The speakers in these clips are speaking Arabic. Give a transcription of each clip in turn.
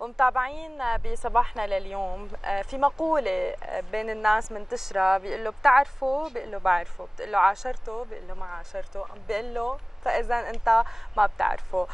ومتابعين بصباحنا لليوم. آه، في مقولة آه، بين الناس منتشرة بيقول له بتعرفه بيقول له بعرفه بتقول له عاشرته بيقول له ما عاشرته بيقول له فإذا أنت ما بتعرفه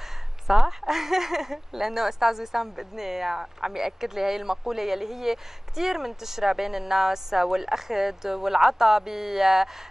صح؟ لأنه أستاذ وسام باذني عم يأكد لي هي المقولة يلي هي كثير منتشرة بين الناس والأخذ والعطاء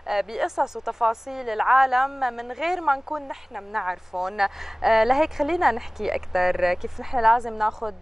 بقصص وتفاصيل العالم من غير ما نكون نحن بنعرفهم لهيك خلينا نحكي أكثر كيف نحن لازم ناخذ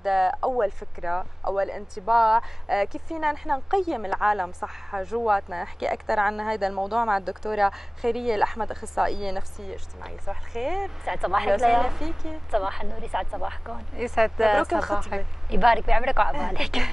أول فكرة أول انطباع؟ كيف فينا نحن نقيم العالم صح جواتنا؟ نحكي أكثر عن هذا الموضوع مع الدكتورة خيرية الأحمد أخصائية نفسية اجتماعية. صباح الخير. سعد صباحك وسهلا فيكي. صباح النور يسعد صباحكم. يسعد الخطبة. يبارك بعمرك وعقبالك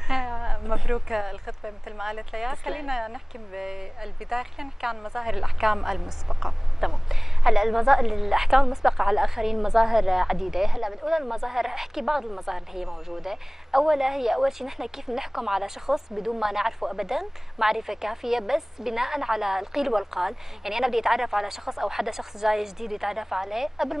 مبروك الخطبة مثل ما قالت ليا خلينا نحكي بالبداية خلينا نحكي عن مظاهر الأحكام المسبقة. تمام. هلا المظاهر الأحكام المسبقة على الآخرين مظاهر عديدة. هلا بنقول المظاهر احكي بعض المظاهر اللي هي موجودة. أولا هي أول شيء نحن كيف نحكم على شخص بدون ما نعرفه ابدا؟ معرفة كافية بس بناء على القيل والقال. يعني أنا بدي أتعرف على شخص أو حدا شخص جاي جديد يتعرف عليه قبل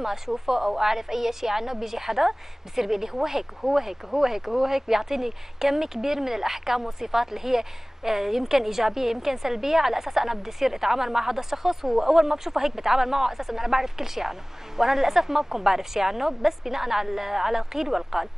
ما أشوفه أو أعرف أي شيء عنه بيجي حدا بصير بيقول لي هو هيك وهو هيك وهو هيك وهو هيك. بيعطيني كم كبير من الأحكام والصفات اللي هي يمكن إيجابية يمكن سلبية على أساس أنا بدي اصير أتعامل مع هذا الشخص وأول ما بشوفه هيك بتعامل معه على أساس إنه أنا بعرف كل شيء عنه. وأنا للأسف ما بكون بعرف شيء عنه بس بناء على على القيل والقال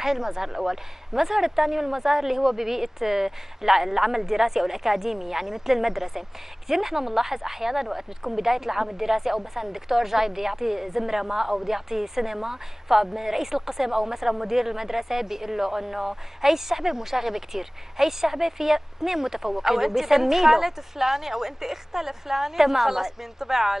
هاي المظهر الأول. المظهر الثاني من المظاهر اللي هو ببيئة آه، العمل الدراسي أو الأكاديمي يعني مثل المدرسة. كثير نحن بنلاحظ أحيانا وقت بتكون بداية العام الدراسي أو مثلا الدكتور جاي بده يعطي زمره ما أو بده يعطي سنه ما فرئيس القسم أو مثلا مدير المدرسة بيقول له إنه هي الشعبة مشاغبة كثير هي الشعبة فيها اثنين متفوقين أو أنت بنت خالة فلانة أو أنت أخت لفلانة تماما. خلص بينطبع على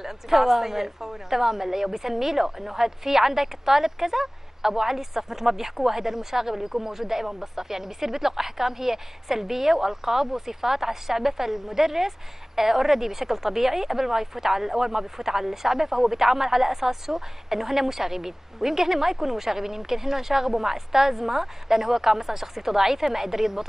الانطباع السيء فورا. تماما. وبيسمي له إنه في عندك الطالب كذا أبو علي الصف مثل ما بيحكوها هذا المشاغب اللي يكون موجود دائما بالصف. يعني بيصير بيطلق أحكام هي سلبية وألقاب وصفات على الشعبه فالمدرس already بشكل طبيعي قبل ما يفوت على أول ما بيفوت على الشعبه فهو بيتعامل على أساس شو؟ إنه هن مشاغبين. ويمكن هن ما يكونوا مشاغبين يمكن هن شاغبوا مع أستاذ ما لأنه هو كان مثلا شخصيته ضعيفة ما قدر يضبط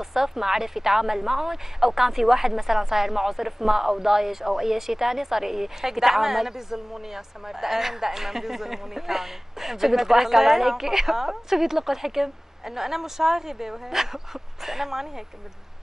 الصف ما عرف يتعامل معهم. أو كان في واحد مثلا صاير معه ظرف ما أو ضايج أو أي شيء ثاني صار يتعامل دائما أنا بيظلموني يا سمر دائما دائما بيظلموني ثاني. شو بيطلقوا احكام عليك شو بيطلقوا الحكم إنه أنا مشاغبة وهيك. بس أنا ماني هيك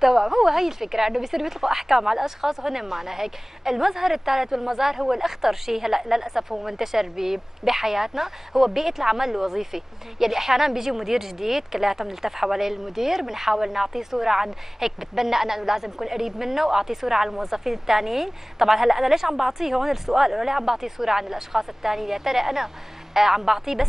تمام هو هي الفكرة إنه بيصير بيطلقوا أحكام على الأشخاص وهن معنا هيك. المظهر الثالث والمظاهر هو الأخطر شيء هلأ للأسف هو منتشر بحياتنا هو بيئة العمل الوظيفي. يعني أحيانا بيجي مدير جديد كلياتنا بنلتف حوالين المدير بنحاول نعطيه صورة عن هيك بتبنى أنا إنه لازم اكون قريب منه وأعطيه صورة عن الموظفين الثانيين طبعا هلأ أنا ليش عم بعطيه؟ هون السؤال إنه ليه عم بعطيه صورة عن الأشخاص الثانيين يا ترى أنا عم بعطيه بس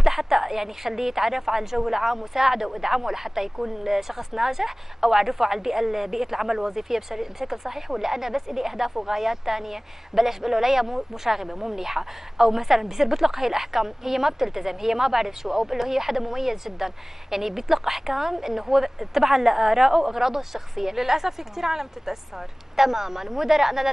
لحتى يعني خليه يتعرف على الجو العام وساعده وادعمه لحتى يكون شخص ناجح أو أعرفه على البيئة بيئة العمل الوظيفية بشكل صحيح. ولا أنا بس لي أهداف وغايات ثانية بلش بقول له ليا مو مشاغبه مو منيحة. أو مثلا بصير بيطلق هي الأحكام هي ما بتلتزم هي ما بعرف شو. أو بقول له هي حدا مميز جدا. يعني بيطلق أحكام إنه هو تبعا لارائه وأغراضه الشخصية. للأسف في كثير عالم تتأثر. تماما. أنا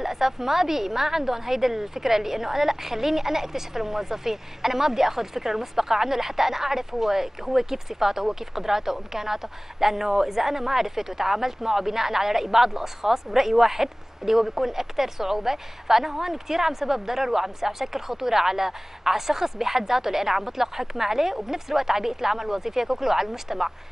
للأسف ما بي ما عندهم هيدي الفكرة اللي إنه أنا لا خليني أنا أكتشف الموظفين. أنا ما بدي أخذ الفكرة المسبقة عنه لحتى أنا أعرف هو هو كيف صفاته هو كيف قدراته وإمكاناته. لأنه إذا أنا ما عرفت وتعاملت معه بناء على رأي بعض الأشخاص ورأي واحد اللي هو بيكون أكثر صعوبة فأنا هون كثير عم سبب ضرر وعم شكل خطورة على على الشخص بحد ذاته أنا عم بطلق حكم عليه وبنفس الوقت على بيئه العمل الوظيفيه ككل وعلى المجتمع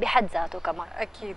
بحد ذاته كمان. أكيد.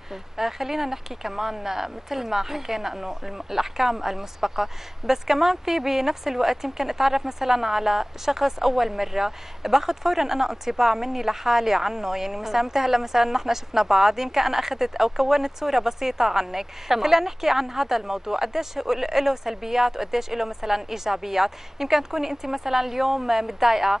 آه، خلينا نحكي كمان آه، مثل ما حكينا إنه الأحكام المسبقة. بس كمان في بنفس الوقت يمكن أتعرف مثلا على شخص أول مرة باخذ فورا أنا انطباع مني لحالي عنه. يعني مثلا متى هلا مثلا نحن شفنا بعض يمكن أنا أخذت أو كونت صورة بسيطة عنك. خلينا نحكي عن هذا الموضوع. قديش له سلبيات وقديش له مثلا إيجابيات. يمكن تكوني أنت مثلا اليوم متضايقة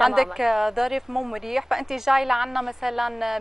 عندك ظرف مو مريح فأنت جاي لعنا مثلا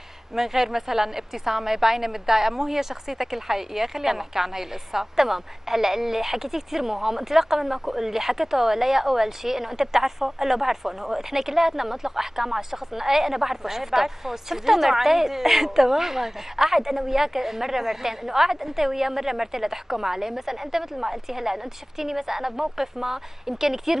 من غير مثلا ابتسامة باينه متضايقة مو هي شخصيتك الحقيقية. خلينا تمام. نحكي عن هي القصة. تمام. هلأ اللي حكيتيه كثير مهم. انطلاقا من ما اللي حكيته ليا أول شيء إنه أنت بتعرفه قال له بعرفه إنه إحنا كلياتنا بنطلق أحكام على الشخص. إنه إيه أنا بعرفه شفته بعرفه شفته مرتين؟ تمام. قاعد أنا وياك مرة مرتين. إنه قاعد أنت وياه مرة مرتين لتحكم عليه. مثلا أنت مثل ما قلتي هلأ إنه أنت شفتيني مثلا أنا بموقف ما يمكن كثير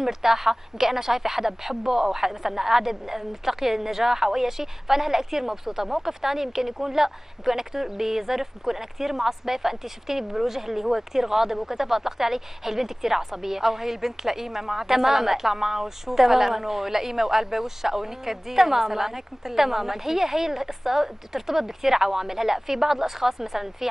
مرتاحة. يمكن أنا شايفة حدا بحبه أو مثلا قاعدة متلقية النجاح أو أي شيء. فأنا هلأ كثير مبسوطة. موقف ثاني يمكن يكون لا يمكن انك بظرف بكون أنا كثير معصبة فانت شفتيني بالوجه اللي هو كثير غاضب وكذا فأطلقتي علي هي البنت كثير عصبية أو هي البنت لئيمة ما عاد تماماً. مثلا اطلع معها وشوفها. لأنه لئيمة وقلبة وشها أو نكديه تماما مثلا هيك مثل ما تماما. هي هي القصة ترتبط بكثير عوامل هلأ في بعض الأشخاص مثلا في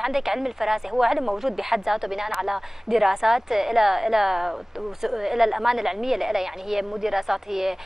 عندك علم الفراسة هو علم موجود بحد ذاته بناء على دراسات إلى إلى إلى الأمانة العلمية لها يعني هي مو دراسات هي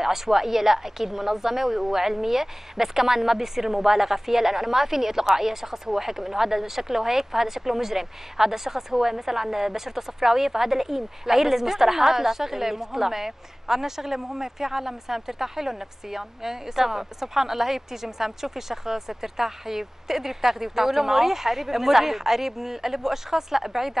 عشوائية لا أكيد منظمة وعلمية بس كمان ما بيصير المبالغه فيها لأنه أنا ما فيني أطلق على أي شخص هو حكم إنه هذا شكله هيك فهذا شكله مجرم هذا الشخص هو مثلا بشرته صفراوية فهذا لئيم لا هي المصطلحات لا- شغلة. مهمة عندنا شغلة مهمة في عالم مثلا بترتاحي لهم نفسيا يعني. سب- سبحان الله هي بتيجي مثلا بتشوفي شخص بترتاحي بتقدري بتاخذي وتعطي بيقولوا معه. مريح قريب من مريح القلب. قريب من القلب. وأشخاص لا بعيدة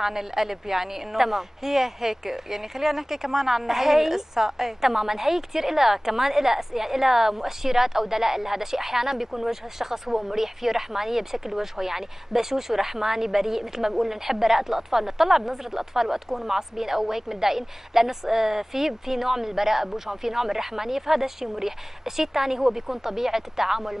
عن القلب يعني إنه تمام. هي هيك. يعني خلينا نحكي كمان عن هي- هي القصة. إيه. تماما. هي كثير لها كمان لها يعني لها مؤشرات أو دلائل. لهذا الشيء أحيانا بيكون وجه الشخص هو مريح فيه رحمانية بشكل وجهه. يعني بشوش ورحماني بريء مثل ما بيقول نحب براءه الأطفال. نطلع بنظرة الأطفال وقت تكونوا معصبين أو هيك متضايقين. لأنه آه، في في نوع من البراءة بوجههم في نوع من الرحمانية. فهذا الشيء مريح. الشيء الثاني هو بيكون طبيعة التعامل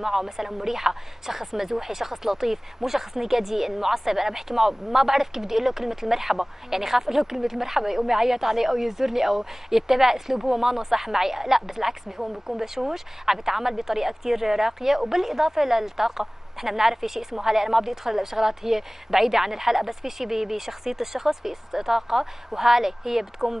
معه. مثلا مريحة شخص مزوحي شخص لطيف مو شخص نكدي معصب أنا بحكي معه ما بعرف كيف بدي أقول له كلمة المرحبا. يعني خاف أقول له كلمة المرحبا يقوم يعيط علي أو يزورني أو يتبع أسلوب هو ما صح معي. لا بالعكس بيكون بشوش عم بيتعامل بطريقة كثير راقية وبالإضافة للطاقة. إحنا بنعرف في شيء اسمه هلا أنا ما بدي أدخل بشغلات هي بعيدة عن الحلقة بس في شيء بشخصية الشخص في طاقة وهالة هي بتكون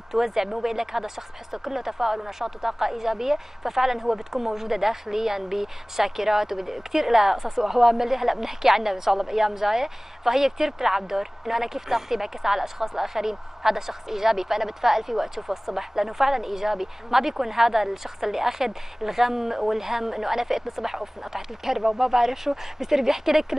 بتوزع مو بقول لك هذا الشخص بحسه كله تفاؤل ونشاط وطاقة إيجابية ففعلا هو بتكون موجودة داخليا بشاكرات وكثير لها قصص وعوامل هلا بنحكي عنها إن شاء الله بأيام جاية. فهي كثير بتلعب دور إنه أنا كيف طاقتي بعكسها على الأشخاص الآخرين؟ هذا شخص إيجابي فأنا بتفائل فيه وقت اشوفه الصبح لأنه فعلا إيجابي. ما بيكون هذا الشخص اللي أخذ الغم والهم إنه أنا فقت بالصبح اوف انقطعت الكهرباء وما بعرف شو بصير بيحكي لك كل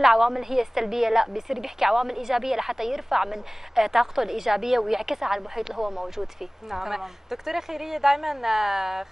العوامل هي السلبية لا بيصير بيحكي عوامل إيجابية لحتى يرفع من آه، طاقته الإيجابية ويعكسها على المحيط اللي هو موجود فيه نعم تمام. دكتورة خيرية دائما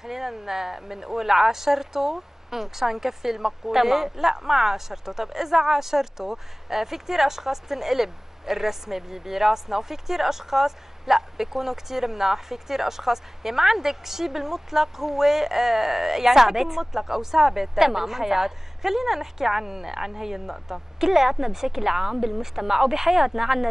خلينا ن- بنقول عاشرته. مشان نكفي المقولة تمام. لا ما عاشرته طب إذا عاشرته آه، في كتير أشخاص تنقلب الرسمة ب- براسنا وفي كتير أشخاص لا بيكونوا كتير مناح في كتير أشخاص يعني ما عندك شيء بالمطلق هو آه، يعني ثابت. حكم مطلق أو ثابت تماماً، بالحياة خلينا نحكي عن عن هي النقطة. كلياتنا بشكل عام بالمجتمع أو بحياتنا عنا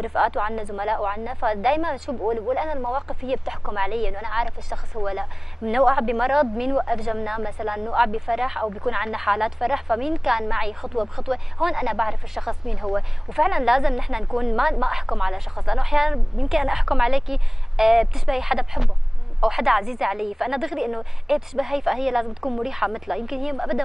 رفقات وعنا زملاء وعنا فدائما شو بقول بقول أنا المواقف هي بتحكم علي انه أنا عارف الشخص هو لا. بنوقع بمرض مين وقف جنبنا مثلا؟ نوقع بفرح أو بيكون عنا حالات فرح فمين كان معي خطوة بخطوة؟ هون أنا بعرف الشخص مين هو. وفعلا لازم نحن نكون ما ما أحكم على شخص لأنه أحيانا يمكن أنا أحكم عليكي آه، بتشبهي حدا بحبه. أو حدا عزيزه علي. فأنا دغري إنه إيه بتشبه هي؟ فهي لازم تكون مريحة مثلها. يمكن هي ابدا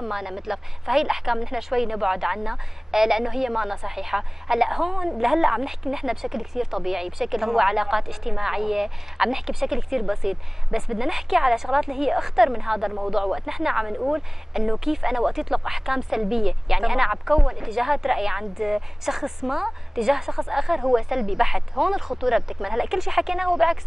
ما أنا مثلها. فهي الأحكام نحن شوي نبعد عنها آه، لأنه هي ما أنا صحيحة. هلأ هون لهلأ عم نحكي نحن بشكل كثير طبيعي بشكل هو. علاقات اجتماعية عم نحكي بشكل كثير بسيط. بس بدنا نحكي على شغلات اللي هي أخطر من هذا الموضوع. وقت نحن عم نقول إنه كيف أنا وقت يطلق أحكام سلبية. يعني تمام. أنا عم بكون اتجاهات رأي عند شخص ما تجاه شخص آخر هو سلبي بحت. هون الخطورة بتكمن هلأ كل شيء حكيناه هو بالعكس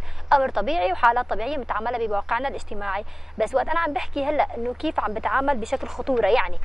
أمر طبيعي وحالات طبيعية. متعاملة بواقعنا الاجتماعي. بس وقت أنا عم بحكي هلأ إنه كيف عم بتعامل بشكل خطورة يعني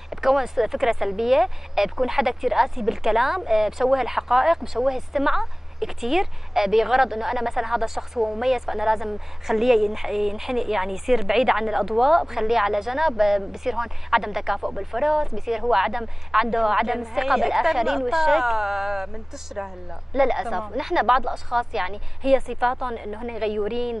بكون فكرة سلبية آه، بكون حدا كتير قاسي بالكلام آه، بشوه الحقائق بشوه السمعة كتير آه، بغرض إنه أنا مثلا هذا الشخص هو مميز فأنا لازم خليه ينح- ينحني يعني يصير بعيد عن الأضواء بخليه على جنب آه، بصير هون عدم تكافؤ بالفرص بصير هو عدم عنده عدم الثقه بالآخرين والشك. منتشرة هلأ. للأسف. نحن بعض الأشخاص يعني هي صفاتهم إنه هن غيورين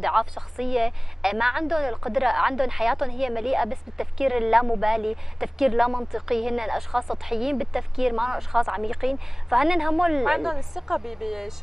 ضعاف شخصية آه، ما عندهم القدرة عندهم حياتهم هي مليئة بس بالتفكير اللامبالي تفكير لا منطقي. هن اشخاص سطحيين بالتفكير ما أشخاص عميقين. فهن همهم عندهم الثقة ب-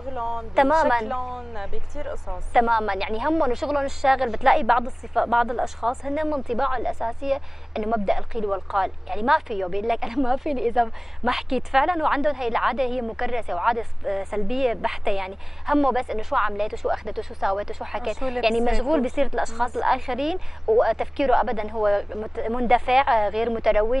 بشغلهم تماماً. بشكلهم بكتير قصص. تماما. يعني همهم وشغلهم الشاغل بتلاقي بعض الصفات بعض الأشخاص هن من طباعهم الأساسية إنه مبدأ القيل والقال. يعني ما فيه بيقول لك أنا ما فيني إذا ما حكيت. فعلا وعندهم هي العادة هي مكرسة وعادة سلبية بحتة يعني. همه بس إنه شو عملت وشو اخذت وشو سوت وشو شو يعني مشغول بسيره الأشخاص الآخرين وتفكيره ابدا هو مندفع غير متروي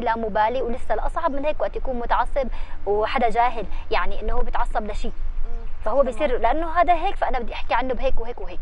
لا مبالي ولسه الأصعب من هيك وقت يكون متعصب وحدا جاهل. يعني إنه هو بيتعصب لشيء فهو. بيصير لأنه هذا هيك فأنا بدي أحكي عنه بهيك وهيك وهيك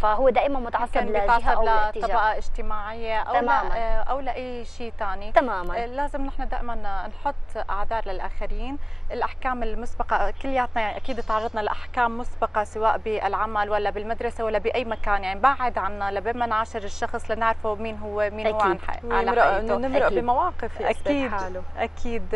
فهو دائما متعصب لجهه أو لطبقه اجتماعية أو تماماً. لا أو لأي شيء ثاني تماما. لازم نحن دائما نحط أعذار للآخرين، الأحكام المسبقة كلياتنا يعني أكيد تعرضنا لأحكام مسبقة سواء بالعمل ولا بالمدرسة ولا بأي مكان. يعني بعد عنا لبين ما نعاشر الشخص لنعرفه مين هو مين هو عن أكيد. حق على نمرق حقيقته. نمرق أكيد. بمواقف أكيد. حاله أكيد.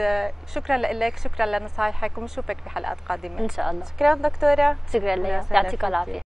شكرا لك شكرا لنصايحك ونشوفك بحلقات قادمة. إن شاء الله. شكرا دكتورة. شكرا لك. يعطيك. العافية.